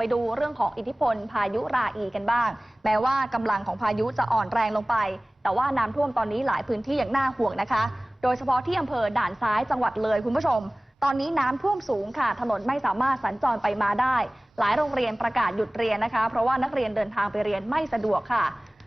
ไปดูเรื่องของอิทธิพล พายุราอีกันบ้าง แม้ว่ากำลังของพายุจะอ่อนแรงลงไป แต่ว่าน้ำท่วมตอนนี้หลายพื้นที่อย่างน่าห่วงนะคะ โดยเฉพาะที่อำเภอด่านซ้ายจังหวัดเลยคุณผู้ชม ตอนนี้น้ำท่วมสูงค่ะ ถนนไม่สามารถสัญจรไปมาได้ หลายโรงเรียนประกาศหยุดเรียนนะคะ เพราะว่านักเรียนเดินทางไปเรียนไม่สะดวกค่ะ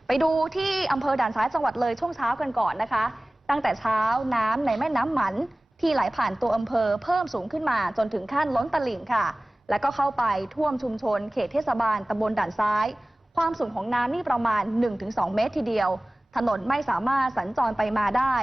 ไปดูที่อำเภอด่านซ้ายจังหวัดเลยช่วงเช้ากันก่อนนะคะ ตั้งแต่เช้าน้ำในแม่น้ำหมันที่ไหลผ่านตัวอำเภอเพิ่มสูงขึ้นมาจนถึงขั้นล้นตลิ่งค่ะ แล้วก็เข้าไปท่วมชุมชนเขตเทศบาลตำบลด่านซ้าย ความสูงของน้ำนี่ประมาณ 1-2 เมตรทีเดียว ถนนไม่สามารถสัญจรไปมาได้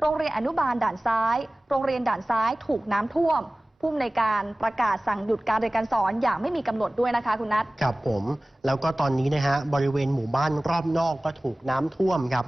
โรงเรียนอนุบาลด่านซ้าย โรงเรียนด่านซ้ายถูกน้ำท่วมผู้อำนวยการประกาศสั่งหยุดการเรียนการสอนอย่างไม่มีกำหนดด้วยนะคะคุณนัทครับผม แล้วก็ตอนนี้นะฮะบริเวณหมู่บ้านรอบนอกก็ถูกน้ำท่วมครับ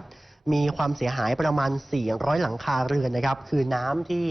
มีความเสียหายประมาณ 400 หลังคาเรือนนะครับ คือน้ำที่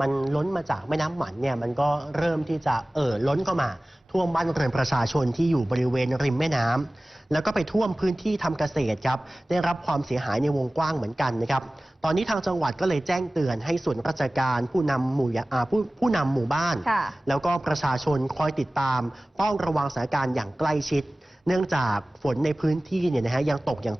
มันล้นมาจากแม่น้ำหมันเนี่ยมันก็เริ่มที่จะเอ่อล้นเข้ามา ท่วมบ้านเรือนประชาชนที่อยู่บริเวณริมแม่น้ำแล้วก็ไปท่วมพื้นที่ทำเกษตรครับได้รับความเสียหายในวงกว้างเหมือนกันนะครับตอนนี้ทางจังหวัดก็เลยแจ้งเตือนให้ส่วนราชการผู้นำหมู่ยอ่าผู้ผู้นำหมู่บ้าน ค่ะ แล้วก็ประชาชนคอยติดตามเฝ้าระวังสถานการณ์อย่างใกล้ชิด เนื่องจากฝนในพื้นที่เนี่ยนะฮะยังตกอย่าง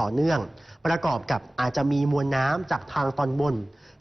ต่อเนื่อง ประกอบกับอาจจะมีมวลน้ำจากทางตอนบน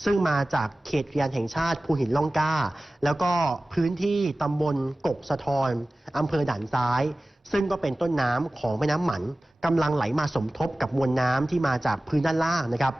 ซึ่งมาจากเขตอุทยานแห่งชาติภูหินล่องกล้า แล้วก็พื้นที่ตำบลกกสะทอนอำเภอด่านซ้าย ซึ่งก็เป็นต้นน้ำของแม่น้ำหมันกำลังไหลมาสมทบกับมวลน้ำที่มาจากพื้นด้านล่างนะครับ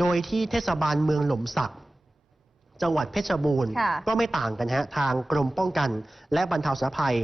โดยที่เทศบาลเมืองหล่มสักจังหวัดเพชรบูรณ์ค่ะก็ไม่ต่างกันฮะทางกรมป้องกัน และบรรเทาสาธารณภัย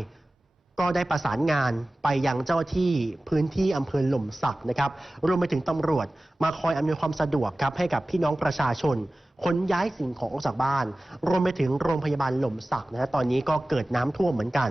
ก็ได้ประสานงานไปยังเจ้าหน้าที่พื้นที่อำเภอหล่มสักนะครับ รวมไปถึงตำรวจมาคอยอำนวยความสะดวกครับให้กับพี่น้องประชาชนขนย้ายสิ่งของออกจากบ้าน รวมไปถึงโรงพยาบาลหล่มสักนะฮะตอนนี้ก็เกิดน้ำท่วมเหมือนกัน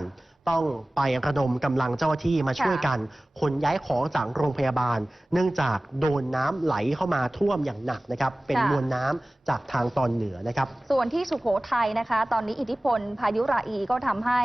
ต้องไประดมกำลังเจ้าหน้าที่มาช่วยกันขนย้ายของจากโรงพยาบาล เนื่องจากโดนน้ำไหลเข้ามาท่วมอย่างหนักนะครับ เป็นค่ะ มวลน้ำจากทางตอนเหนือนะครับ ส่วนที่สุโขทัยนะคะ ตอนนี้อิทธิพลพายุราอีก็ทำให้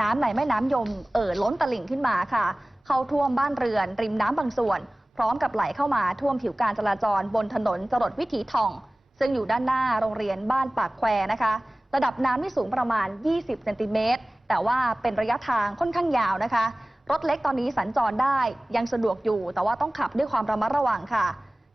น้ำในแม่น้ำยมเอ่อล้นตลิ่งขึ้นมาค่ะ เข้าท่วมบ้านเรือน ริมน้ำบางส่วน พร้อมกับไหลเข้ามาท่วมผิวการจราจรบนถนนจรดวิถีทอง ซึ่งอยู่ด้านหน้าโรงเรียนบ้านปากแควนะคะ ระดับน้ำที่สูงประมาณ 20 เซนติเมตร แต่ว่าเป็นระยะทางค่อนข้างยาวนะคะ รถเล็กตอนนี้สัญจรได้ยังสะดวกอยู่ แต่ว่าต้องขับด้วยความระมัดระวังค่ะ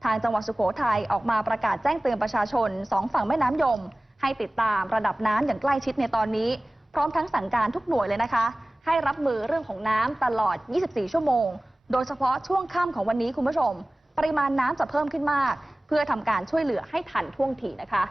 ทางจังหวัดสุโขทัยออกมาประกาศแจ้งเตือนประชาชนสองฝั่งแม่น้ำยม ให้ติดตามระดับน้ำอย่างใกล้ชิดในตอนนี้ พร้อมทั้งสั่งการทุกหน่วยเลยนะคะ ให้รับมือเรื่องของน้ำตลอด 24 ชั่วโมง โดยเฉพาะช่วงค่ำของวันนี้คุณผู้ชม ปริมาณน้ำจะเพิ่มขึ้นมาก เพื่อทำการช่วยเหลือให้ทันท่วงทีนะคะ